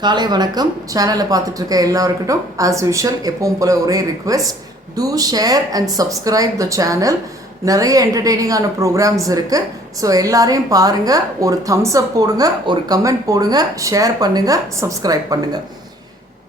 காலை வணக்கம். சேனலை பார்த்துட்டு இருக்க எல்லாருக்கிட்டும் ஆஸ் யூஷுவல் எப்பவும் போல ஒரே request to share and subscribe the channel நிறைய என்டர்டெய்னிங்கான ப்ரோக்ராம்ஸ் இருக்குது ஸோ எல்லாரையும் பாருங்கள் ஒரு தம்ஸ் அப் போடுங்க ஒரு கமெண்ட் போடுங்க ஷேர் பண்ணுங்கள் சப்ஸ்கிரைப் பண்ணுங்கள்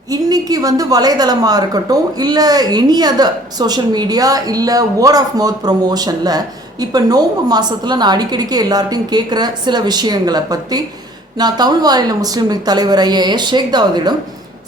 இன்னைக்கு வந்து வலைதளமாக இருக்கட்டும் இல்லை எனி அதர் சோஷியல் மீடியா இல்லை வேர்ட் ஆஃப் மவுத் ப்ரொமோஷனில் இப்போ நோம்பு மாதத்தில் நான் அடிக்கடிக்கு எல்லார்ட்டையும் கேட்குற சில விஷயங்களை பற்றி நான் தமிழ் வாரில முஸ்லீம் லீக் தலைவர் ஐயா எஸ் ஷேக் தாவூதிடம்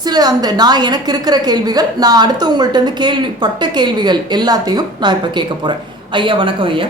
சில அந்த நான் எனக்கு இருக்கிற கேள்விகள் நான் அடுத்தவங்கள்ட்ட இருந்து கேள்விப்பட்ட கேள்விகள் எல்லாத்தையும் நான் இப்போ கேட்க போகிறேன் ஐயா வணக்கம் ஐயா.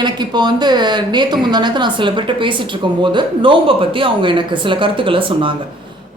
எனக்கு இப்போ வந்து நேற்று முந்தானத்து நான் சில பேர்கிட்ட பேசிட்டு இருக்கும்போது நோம்பை பற்றி அவங்க எனக்கு சில கருத்துக்களை சொன்னாங்க.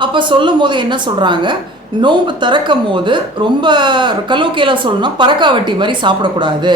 அப்போ சொல்லும் போது என்ன சொல்கிறாங்க நோம்பு திறக்கும் போது ரொம்ப கலோக்கியலாக சொல்லணும்னா பறக்காவட்டி மாதிரி சாப்பிடக்கூடாது.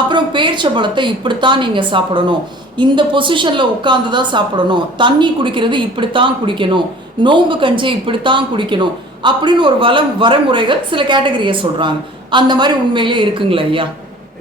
அப்புறம் பேர்ச்சம்பழத்தை இப்படித்தான் நீங்கள் சாப்பிடணும். இந்த பொசிஷனில் உட்காந்து தான் சாப்பிடணும். தண்ணி குடிக்கிறது இப்படித்தான் குடிக்கணும். நோம்பு கஞ்சி இப்படித்தான் குடிக்கணும். அப்படின்னு ஒரு வள வரைமுறைகள் சில கேட்டகரியை சொல்கிறாங்க அந்த மாதிரி உண்மையிலே இருக்குங்களா ஐயா?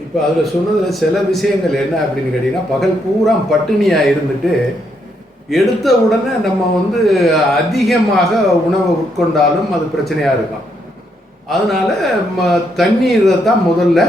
இப்போ அதில் சொன்னதில் சில விஷயங்கள் என்ன அப்படின்னு கேட்டிங்கன்னா பகல் பூரா பட்டினியாக இருந்துட்டு எடுத்த உடனே நம்ம வந்து அதிகமாக உணவை உட்கொண்டாலும் அது பிரச்சனையாக இருக்கும். அதனால் ம தண்ணீரை தான் முதல்ல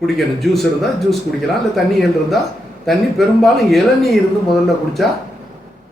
குடிக்கணும். ஜூஸ் இருந்தால் ஜூஸ் குடிக்கலாம் இல்லை தண்ணீர் இருந்தால் தண்ணி பெரும்பாலும் இளநீ இருந்து முதல்ல குடித்தா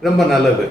ரொம்ப நல்லது.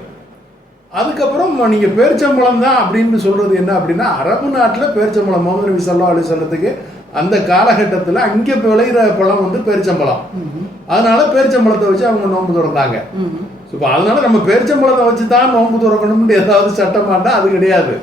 அதுக்கப்புறம் நீங்கள் பேரிச்சம்பழம் தான் அப்படின்னு சொல்கிறது என்ன அப்படின்னா அரபு நாட்டில் பேரிச்சம்பழம் முகமது நபி சல்லா அலி சொல்லத்துக்கு அந்த காலகட்டத்தில் அங்கே விளையிற பழம் வந்து பேரிச்சம்பழம். அதனால பேரிச்சம்பழத்தை வச்சு அவங்க நோன்பு திறந்தாங்க. இப்போ அதனால நம்ம பேரிச்சம்பழத்தை வச்சு தான் நோன்பு திறக்கணும்னு ஏதாவது சட்டமாட்டா அது கிடையாது.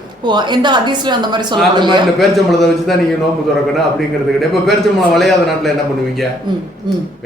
எந்த ஹதீஸ்லயும் அந்த மாதிரி அந்த சொல்லலாம் மாதிரி பேரிச்சம்பழத்தை வச்சு தான் திறக்கணும் அப்படிங்கிறது கிடையாது. இப்போ பேரிச்சம்பழம் விளையாத நாட்டில் என்ன பண்ணுவீங்க?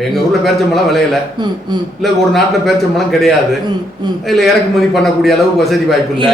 எங்கள் ஊரில் பேரிச்சம்பழம் விளையல. இல்லை ஒரு நாட்டில் பேரிச்சம்பழம் கிடையாது. இல்லை இறக்குமதி பண்ணக்கூடிய அளவுக்கு வசதி வாய்ப்பு இல்லை.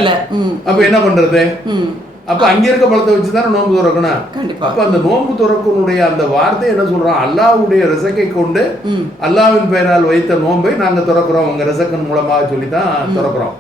அப்போ என்ன பண்ணுறது ம். அப்போ அங்கே இருக்க பழத்தை வச்சு தானே நோன்பு திறக்கணும்? அப்ப அந்த நோன்பு துறக்கனுடைய அந்த வார்த்தை என்ன சொல்றான்? அல்லாஹ்வுடைய ரிசக்கை கொண்டு ம். அல்லாஹ்வின் பெயரால் வைத்த நோன்பை நாங்க திறக்கிறோம். உங்க ரிசக்கன் மூலமாக சொல்லி தான் திறக்கிறோம்.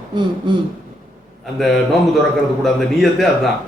அந்த நோன்பு திறக்கிறது கூட அந்த நீயத்தே அதுதான்.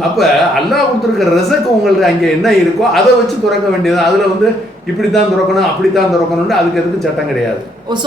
அப்ப அல்லாஹ் கொடுத்துருக்க ரிசக்கு உங்களுக்கு அங்க என்ன இருக்கோ அதை வச்சு திறக்க வேண்டியது அதுல வந்து இப்படித்தான் திறக்கணும் அப்படித்தான் திறக்கணும்னு அதுக்கு எதுக்கும் சட்டம் கிடையாது.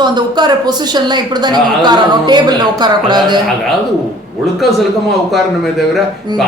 அந்த உட்கார பொசிஷன்ல இப்படிதான் நீங்க உட்காரணும் டேபிள்ல உட்காரக்கூடாது. அதாவது- அதாவது ஒழுக்கம் செலுக்கமா உட்காரணுமே தவிர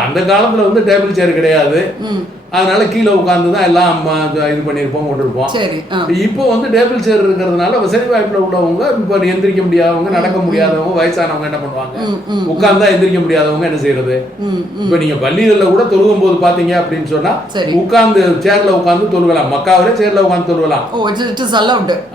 அந்த காலத்துல வந்து டேபிள் சேர் கிடையாது. அதனால கீழே உட்கார்ந்து தான் எல்லாம் இது பண்ணியிருப்போம் கொண்டிருப்போம். இப்போ வந்து டேபிள் சேர் இருக்கிறதுனால வசதி வாய்ப்புல உள்ளவங்க இப்போ எந்திரிக்க முடியாதவங்க நடக்க முடியாதவங்க வயசானவங்க என்ன பண்ணுவாங்க? உட்கார்ந்தா எந்திரிக்க முடியாதவங்க என்ன செய்யறது இப்போ நீங்க பள்ளிகளில் கூட தொழுகும் போது பாத்தீங்க அப்படின்னு சொன்னா. உட்கார்ந்து சேர்ல உட்கார்ந்து தொழுகலாம். மக்காவிலே சேர்ல உட்கார்ந்து தொழுகலாம்.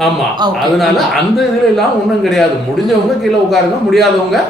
ஆமா. அதனால அந்த இதுல எல்லாம் ஒண்ணும் கிடையாது. முடிஞ்சவங்க கீழே உட்காருங்க முடியாதவங்க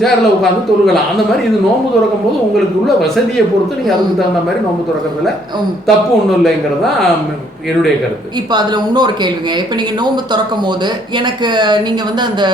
சேர்ல உட்கார்ந்து தொழுகலாம். அந்த மாதிரி இது நோன்பு திறக்கும் போது உங்களுக்கு உள்ள வசதியை பொறுத்து நீங்க அதுக்கு தகுந்த மாதிரி நோன்பு திறக்கிறதுல தப்பு ஒண்ணும் இல்லைங்கிறது தான் என்னுடைய கருத்து. இப்போ அதில் இன்னொரு கேள்விங்க. இப்போ நீங்கள் நோன்பு திறக்கும் போது எனக்கு நீங்கள் வந்து அந்த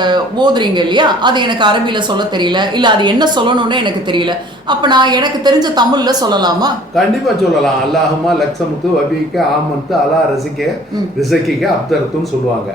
ஓதுறீங்க இல்லையா? அது எனக்கு அரபியில் சொல்ல தெரியல. இல்லை அது என்ன சொல்லணும்னு எனக்கு தெரியல. அப்போ நான் எனக்கு தெரிஞ்ச தமிழில் சொல்லலாமா? கண்டிப்பா சொல்லலாம். அல்லாஹுமா லக்ஷமுத்து வபிக்க ஆமந்து அலா ரசிக்க ரிசக்கிக்க அப்தர்த்துன்னு சொல்லுவாங்க.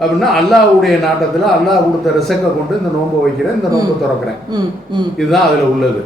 அப்படின்னா அல்லாஹ்வுடைய நாட்டத்துல அல்லாஹ் கொடுத்த ரிசக்கை கொண்டு இந்த நோன்பை வைக்கிறேன் இந்த நோன்பை திறக்கிறேன். இதுதான் அதுல உள்ளது.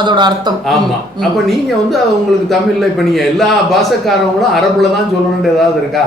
அதோட அர்த்தம். ஆமா. அப்ப நீங்க வந்து அது உங்களுக்கு தமிழ்ல இப்ப நீங்க எல்லா பாஷக்காரங்களும் அரபுல தான் சொல்லணும்னு ஏதாவது இருக்கா?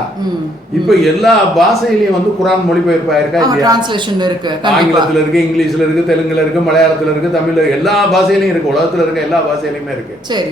இப்ப எல்லா பாஷையிலயும் வந்து குரான் மொழிபெயர்ப்பு இருக்கு கண்டிப்பா. ஆங்கிலத்துல இருக்கு இங்கிலீஷ்ல இருக்கு தெலுங்குல இருக்கு மலையாளத்துல இருக்கு தமிழ்ல இருக்கு எல்லா பாஷையிலயும் இருக்கு உலகத்துல இருக்க எல்லா பாஷையிலயுமே இருக்கு. சரி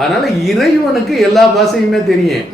அதனால இறைவனுக்கு எல்லா பாஷையுமே தெரியும்.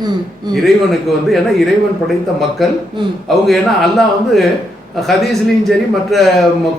இறைவனுக்கு வந்து ஏன்னா இறைவன் படைத்த மக்கள் அவங்க ஏன்னா அல்லாஹ் வந்து ஹதீஸ்லயும் சரி மற்ற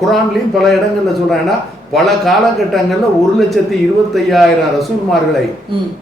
குரான்லயும் பல இடங்கள்ல சொல்றாங்கன்னா பல காலகட்டங்கள்ல ஒரு லட்சத்தி இருபத்தையாயிரம் ரசூல்மார்களை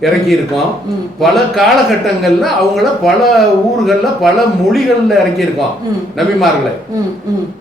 இறக்கி இருக்கோம். பல காலகட்டங்கள்ல அவங்கள பல ஊர்கள்ல பல மொழிகள்ல இறக்கி இருக்கோம் நபிமார்களை.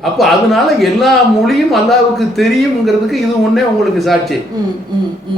அப்ப அதனால எல்லா மொழியும் அல்லாவுக்கு தெரியுங்கிறதுக்கு இது ஒண்ணே உங்களுக்கு சாட்சி.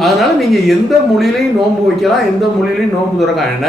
அதனால நீங்க எந்த மொழியிலையும் நோன்பு வைக்கலாம் எந்த மொழியிலையும் நோன்பு திறக்கலாம் என்ன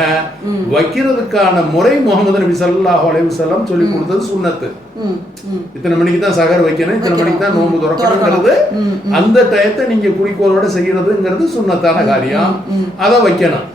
வைக்கிறதுக்கான முறை முகமது நபி ஸல்லல்லாஹு அலைஹி வஸல்லம் சொல்லி கொடுத்தது ம். இத்தனை மணிக்கு தான் சகர் வைக்கணும் இத்தனை மணிக்கு தான் நோன்பு திறக்கணுங்கிறது அந்த டயத்தை நீங்க குறிக்கோளோட செய்யறதுங்கிறது சுன்னத்தான காரியம். அதை வைக்கணும்.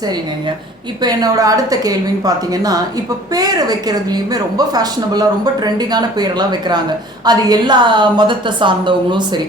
சரிங்க ஐயா இப்போ என்னோட அடுத்த கேள்வின்னு பார்த்தீங்கன்னா இப்போ பேர் வைக்கிறதுலையுமே ரொம்ப ஃபேஷனபுளாக ரொம்ப ட்ரெண்டிங்கான பேரெல்லாம் வைக்கிறாங்க. அது எல்லா மதத்தை சார்ந்தவங்களும் சரி.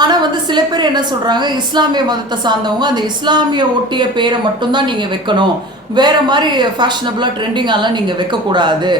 ஆனா வந்து சில பேர் என்ன சொல்றாங்க இஸ்லாமிய மதத்தை சார்ந்தவங்க அந்த இஸ்லாமிய ஒட்டிய பேரை மட்டும்தான் நீங்க வைக்கணும். வேற மாதிரி ஃபேஷனபிளா ட்ரெண்டிங்காலாம் நீங்க வைக்கக்கூடாது.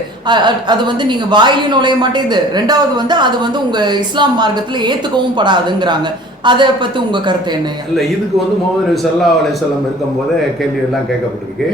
அது வந்து நீங்க வாயிலையும் நுழைய மாட்டேங்குது. ரெண்டாவது வந்து அது வந்து உங்க இஸ்லாம் மார்க்கத்துல ஏத்துக்கவும் படாதுங்கிறாங்க. அதை பத்தி உங்க கருத்து என்னையா இல்ல இதுக்கு வந்து முகமது சல்லா அலையம் இருக்கும் போதே கேள்வி எல்லாம் கேட்கப்பட்டிருக்கு.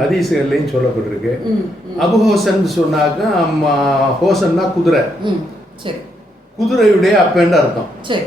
ஹதீசுகள்லையும் சொல்லப்பட்டிருக்கு. அபு ஹோசன் சொன்னாக்க ஹோசன்னா குதிரை. சரி. குதிரையுடைய அப்பேண்டு அர்த்தம். சரி.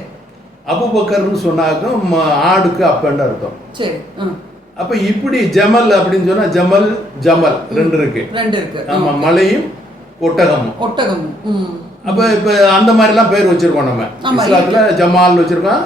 அபுபக்கர்னு சொன்னாக்க ம- ஆடுக்கு அப்பேண்டு அர்த்தம்? சரி அப்ப இப்படி ஜமல் அப்படின்னு சொன்னா ஜமல் ஜமல் ரெண்டு இருக்கு. ரெண்டு இருக்கு ஆமா மலையும் ஒட்டகமும். ஒட்டகம் ம். அப்ப இப்ப அந்த மாதிரி எல்லாம் பேர் வச்சிருக்கோம் நம்ம. இஸ்லாத்துல ஜமால் வச்சிருக்கோம்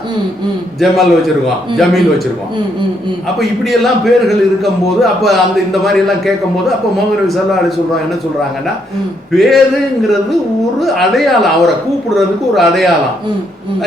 ஜமல் வச்சிருக்கோம் ஜமீல் வச்சிருக்கோம். அப்ப இப்படி எல்லாம் பேர்கள் இருக்கும்போது அப்ப அந்த இந்த மாதிரி எல்லாம் கேட்கும்போது அப்ப முகமது நபி ஸல்லல்லாஹு அலைஹி சொல்றாங்க என்ன சொல்றாங்கன்னா. பேருங்கிறது ஒரு அடையாளம். அவரை கூப்பிடுறதுக்கு ஒரு அடையாளம்.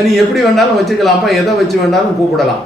நீ எப்படி வேணாலும் வச்சுக்கலாம்ப்பா எதை வச்சு வேணாலும் கூப்பிடலாம்.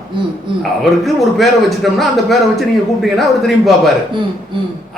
அவருக்கு ஒரு பேரை வச்சுட்டோம்னா அந்த பேரை வச்சு நீங்க கூப்பிட்டீங்கன்னா அவர் திரும்பி பார்ப்பாரு.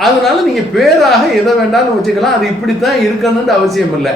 அதனால நீங்க பேராக எதை வேண்டாலும் வச்சுக்கலாம். அது இப்படித்தான் இருக்கணும்னு அவசியம் இல்லை.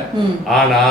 ஆனா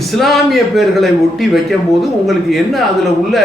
இஸ்லாமிய பேர்களை ஒட்டி வைக்கும் போது உங்களுக்கு என்ன அதுல உள்ள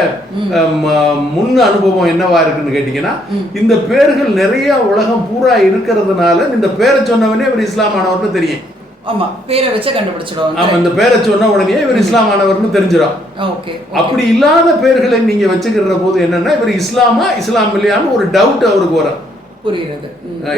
முன் அனுபவம் என்னவா இருக்குன்னு கேட்டீங்கன்னா இந்த பேர்கள் நிறைய உலகம் பூரா இருக்கிறதுனால இந்த பேரை சொன்னவனே இவர் இஸ்லாமானவர்னு தெரியும். ஆமா பேரை வச்சு கண்டுபிடிச்சிடுவாங்க. ஆமா இந்த பேரை சொன்ன உடனே இவர் இஸ்லாமானவர்னு தெரிஞ்சிடும். ஓகே அப்படி இல்லாத பேர்களை நீங்க வச்சுக்கிற போது என்னன்னா இவர் இஸ்லாமா இஸ்லாம் இல்லையான்னு ஒரு டவுட் அவருக்கு வரும். ஒரு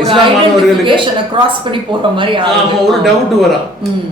இஸ்லாமானவர்களுக்கு- ஐடென்டிஃபிகேஷனை கிராஸ் பண்ணி போற மாதிரி ஆமா ஆகுது. ஒரு டவுட் வரும்.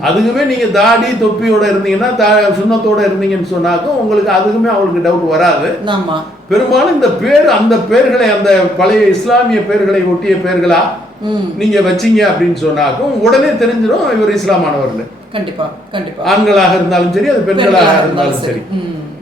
அதுக்குமே நீங்க தாடி தொப்பியோட இருந்தீங்கன்னா சுண்ணத்தோட இருந்தீங்கன்னு சொன்னாக்கும் உங்களுக்கு அதுக்குமே அவங்களுக்கு டவுட் வராது. ஆமா. பெரும்பாலும் இந்த பேர் அந்த பேர்களை அந்த பழைய இஸ்லாமிய பேர்களை ஒட்டிய பேர்களா நீங்க வச்சீங்க அப்படின்னு சொன்னாக்கும் உடனே தெரிஞ்சிடும் இவர் இஸ்லாமானவர்னு கண்டிப்பா கண்டிப்பா. ஆண்களாக இருந்தாலும் சரி அது பெண்களாக இருந்தாலும் சரி.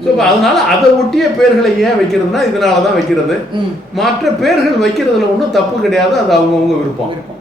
ஸோ அதனால அதை ஒட்டிய பேர்களை ஏன் வைக்கிறதுனா இதனால தான் வைக்கிறது மற்ற பேர்கள் வைக்கிறதுல ஒன்றும் தப்பு கிடையாது அது அவங்கவுங்க விருப்பம். இருக்கும்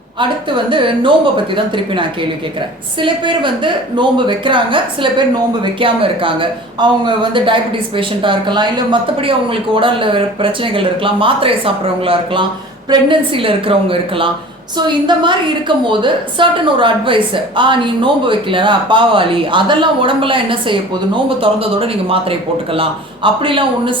அடுத்து வந்து நோம்பை பத்தி தான் திருப்பி நான் கேள்வி கேட்குறேன் சில பேர் வந்து நோன்பு வைக்கிறாங்க சில பேர் நோன்பு வைக்காம இருக்காங்க. அவங்க வந்து டயபெட்டிஸ் பேஷண்ட்டாக இருக்கலாம் இல்லை மற்றபடி அவங்களுக்கு உடல்ல பிரச்சனைகள் இருக்கலாம் மாத்திரை சாப்பிட்றவங்களா இருக்கலாம் ப்ரெக்னென்சியில் இருக்கிறவங்க இருக்கலாம். ஸோ இந்த மாதிரி இருக்கும்போது சர்டன் ஒரு அட்வைஸ் ஆ நீ நோன்பு வைக்கலனா பாவாளி அதெல்லாம் உடம்பெல்லாம் என்ன செய்ய போகுது? நோன்பு திறந்ததோட நீங்கள் மாத்திரை போட்டுக்கலாம். அப்படிலாம் ஒன்றும்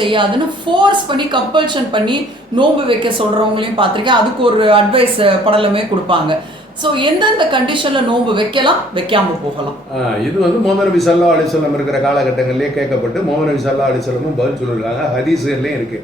செய்யாதுன்னு ஃபோர்ஸ் பண்ணி கம்பல்ஷன் பண்ணி நோன்பு வைக்க சொல்கிறவங்களையும் பார்த்துருக்கேன். அதுக்கு ஒரு அட்வைஸ் படலமே கொடுப்பாங்க. ஸோ எந்தெந்த கண்டிஷனில் நோன்பு வைக்கலாம் வைக்காம போகலாம்? இது வந்து முகமது நபி சல்லா அலிசல்லம் இருக்கிற காலகட்டங்களிலே கேட்கப்பட்டு முகமது நபி சல்லா அலிசல்லமும் பதில் சொல்லியிருக்காங்க ஹதீஸ்கள்லையும் இருக்கு.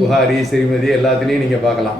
புகாரி சிறுமதி எல்லாத்துலேயும் நீங்க பார்க்கலாம்.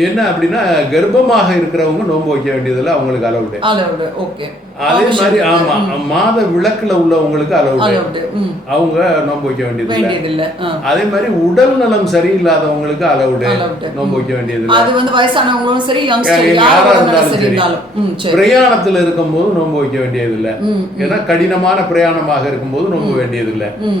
என்ன அப்படின்னா கர்ப்பமாக இருக்கிறவங்க நோன்பு வைக்க வேண்டியதில்லை அவங்களுக்கு அலவுடு அலவுடு ஓகே அதே மாதிரி ஆமா மாத விளக்குல உள்ளவங்களுக்கு அலவுடு ம். அவங்க நோன்பு வைக்க வேண்டியதில்லை. ஆ. அதே மாதிரி உடல் நலம் சரியில்லாதவங்களுக்கு அலவுடு Allowed. நோன்பு வைக்க வேண்டியதில்லை. அது வந்து வயசானவங்களும் சரி யாரா இருந்தாலும் இருந்தாலும். சரி. பிரயாணத்துல இருக்கும்போது நோன்பு வைக்க வேண்டியதில்லை. ம் ஏன்னா கடினமான பிரயாணமாக இருக்கும்போது நோன்பு வேண்டியதில்லை. ம்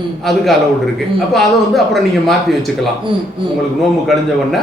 ம். அதுக்கு அலவுட் இருக்கு. அப்ப அதை வந்து அப்புறம் நீங்க மாத்தி வச்சுக்கலாம். உங்களுக்கு நோன்பு கழிஞ்ச உடனே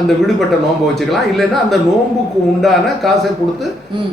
அந்த விடுபட்ட நோன்பை வச்சுக்கலாம். இல்லைன்னா அந்த நோன்புக்கு உண்டான காசை கொடுத்து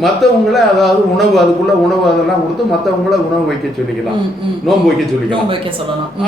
மத்தவங்கள அதாவது உணவு அதுக்குள்ள உணவு அதெல்லாம் கொடுத்து மத்தவங்கள உணவு வைக்க சொல்லிக்கலாம். நோன்பு வைக்க சொல்லிக்கலாம்.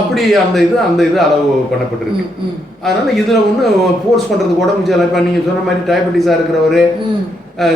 அப்படி அந்த இது அந்த இது அளவு பண்ணப்பட்டிருக்கு. அதனால இதுல ஒண்ணு ஃபோர்ஸ் பண்றதுக்கு உடம்பு சரியில்லை இப்ப நீங்க சொன்ன மாதிரி டயபெட்டிஸா இருக்கிறவரு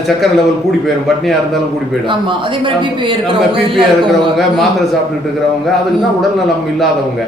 சக்கரை லெவல் கூடி போயிடும் பட்னியா இருந்தாலும் கூடி போயிடும். ஆமா அதே மாதிரி பிபி நம்ம எல்லாம் இருக்கிறவங்க. மாத்திரை சாப்பிட்டுட்டு இருக்கிறவங்க அதுக்கு தான் உடல் நலம் இல்லாதவங்க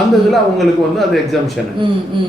அந்த இதுல அவங்களுக்கு வந்து அது எக்ஸாம்ஷன்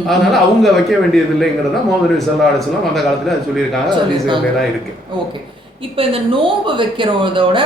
அதனால அவங்க வைக்க வேண்டியது இல்லைங்கிறத மோதரி செல்லா அடிச்சலாம் அந்த காலத்துல அது சொல்லியிருக்காங்க. அது இருக்கு. ஓகே. இப்போ இந்த நோன்பு வைக்கிறதோட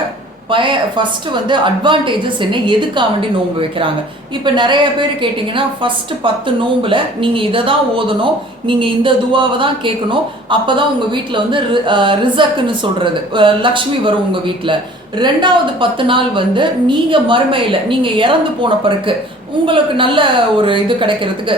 பய ஃபஸ்ட்டு வந்து அட்வான்டேஜஸ் என்ன எதுக்காக வேண்டி நோன்பு வைக்கிறாங்க? இப்போ நிறைய பேர் கேட்டிங்கன்னா ஃபஸ்ட்டு பத்து நோம்பில் நீங்கள் இதை தான் ஓதணும் நீங்கள் இந்த துவாவை தான் கேட்கணும் அப்போ தான் உங்கள் வீட்டில் வந்து ரி- ரிசக்குன்னு சொல்கிறது லக்ஷ்மி வரும் உங்கள் வீட்டில் ரெண்டாவது பத்து நாள் வந்து நீங்கள் மறுமையில் நீங்கள் இறந்து போன பிறகு உங்களுக்கு நல்ல ஒரு இது கிடைக்கிறதுக்கு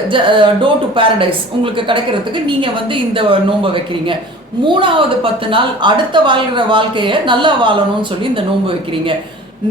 டோ டு பேரடைஸ் உங்களுக்கு கிடைக்கிறதுக்கு நீங்கள் வந்து இந்த நோன்பை வைக்கிறீங்க. மூணாவது பத்து நாள் அடுத்த வாழ்கிற வாழ்க்கையை நல்லா வாழணும்னு சொல்லி இந்த நோன்பு வைக்கிறீங்க.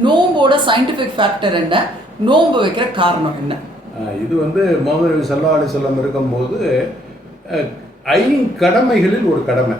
நோம்போட சயின்டிஃபிக் ஃபேக்டர் என்ன? நோன்பு வைக்கிற காரணம் என்ன? இது வந்து முகமது சல்லா அலி சொல்லம் இருக்கும்போது அஹ், ஐங்கடமைகளில் ஒரு கடமை.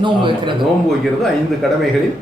நோன்பு வைக்கிறது. நோன்பு வைக்கிறது ஐந்து கடமைகளில்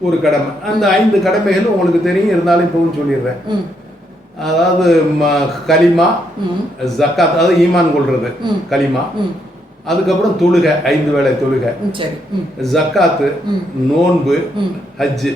ஒரு கடமை. அந்த ஐந்து கடமைகள் உங்களுக்கு தெரியும் இருந்தாலும் இப்பவும் சொல்லிடுறேன். அதாவது கலிமா ஜக்காத் அதாவது ஈமான் கொள்றது. கலிமா அதுக்கப்புறம் தொழுகை ஐந்து வேளை தொழுகை. ஜக்காத்து. நோன்பு ஹஜ்ஜு.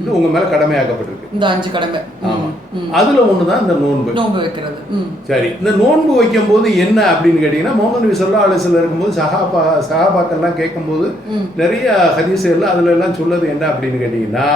இது உங்க மேல கடமையாக்கப்பட்டிருக்கு. இந்த அஞ்சு கடமை. ஆமா. அதுல ஒண்ணுதான் இந்த நோன்பு. நோன்பு வைக்கிறது. சரி. இந்த நோன்பு வைக்கும்போது என்ன அப்படின்னு கேட்டீங்கன்னா முகமது நபி சொல்லா அலிஸ்ல இருக்கும்போது சஹாபா சஹாபாக்கள்லாம் கேட்கும்போது நிறைய ஹதீசுகள்ல அதுல எல்லாம் சொல்லது என்ன அப்படின்னு கேட்டீங்கன்னா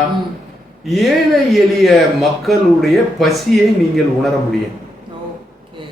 ஏழை எளிய மக்களுடைய பசியை நீங்கள் உணர முடியும்.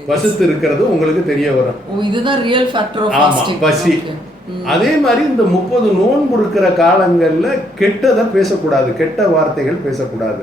பசித்து இருக்கிறது உங்களுக்கு தெரிய வரும். இதுதான் ரியல் ஃபேக்டர் ஆஃப் ஆமா ஃபாஸ்டிங் பசி. அதே மாதிரி இந்த முப்பது நோன்பு இருக்கிற காலங்கள்ல கெட்டதை பேசக்கூடாது கெட்ட வார்த்தைகள் பேசக்கூடாது.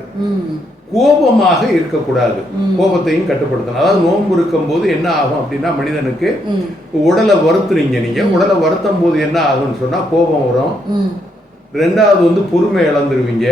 கோபமாக இருக்கக்கூடாது. கோபத்தையும் கட்டுப்படுத்தணும். அதாவது நோன்பு இருக்கும்போது என்ன ஆகும் அப்படின்னா மனிதனுக்கு உடலை வருத்துறீங்க நீங்க. உடலை வருத்தும் போது என்ன ஆகும்னு சொன்னா கோபம் வரும். ரெண்டாவது வந்து பொறுமை இழந்துருவீங்க.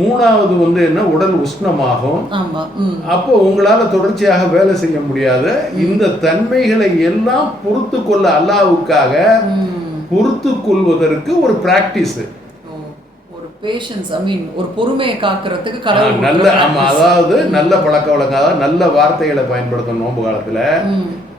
மூணாவது வந்து என்ன உடல் உஷ்ணமாகும். அப்போ உங்களால தொடர்ச்சியாக வேலை செய்ய முடியாத. இந்த தன்மைகளை எல்லாம் பொறுத்து கொள்ள அல்லாவுக்காக பொறுத்து கொள்வதற்கு ஒரு பிராக்டிஸ் பேஷன்ஸ் ஐ மீன் ஒரு பொறுமையை காக்கிறதுக்கு கடவுள் நல்ல கொடுக்கிற ஆமா practice. அதாவது நல்ல பழக்க வழக்கம் அதாவது நல்ல வார்த்தைகளை பயன்படுத்தணும் நோன்பு காலத்துல.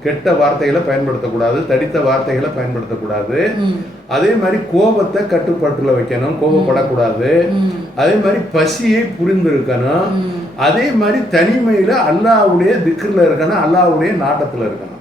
கெட்ட வார்த்தைகளை பயன்படுத்தக்கூடாது தடித்த வார்த்தைகளை பயன்படுத்தக்கூடாது. அதே மாதிரி கோபத்தை கட்டுப்பாட்டுல வைக்கணும் கோபப்படக்கூடாது. அதே மாதிரி பசியை புரிந்திருக்கணும். ம். அதே மாதிரி தனிமையில அல்லாவுடைய திக்கில் இருக்கணும் அல்லாவுடைய நாட்டத்துல இருக்கணும்.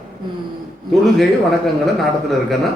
தொழுகை வணக்கங்களை நாட்டத்துல இருக்கணும்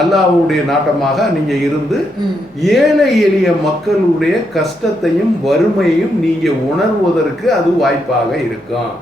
அல்லாஹ்வுடைய நாட்டமாக நீங்க இருந்து ஏழை எளிய மக்களுடைய கஷ்டத்தையும் வறுமையையும் நீங்க உணர்வதற்கு அது வாய்ப்பாக இருக்கும்.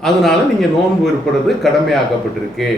அதனால நீங்க நோன்பு இருப்பது கடமையாக்கப்பட்டிருக்கு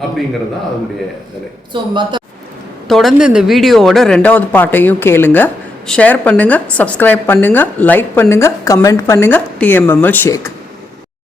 அப்படிங்கிறது தான் அதனுடைய நிலை தொடர்ந்து இந்த வீடியோவோட ரெண்டாவது பாட்டையும் கேளுங்க. ஷேர் பண்ணுங்க சப்ஸ்கிரைப் பண்ணுங்க லைக் பண்ணுங்க கமெண்ட் பண்ணுங்க டிஎம்எம்எல் ஷேக்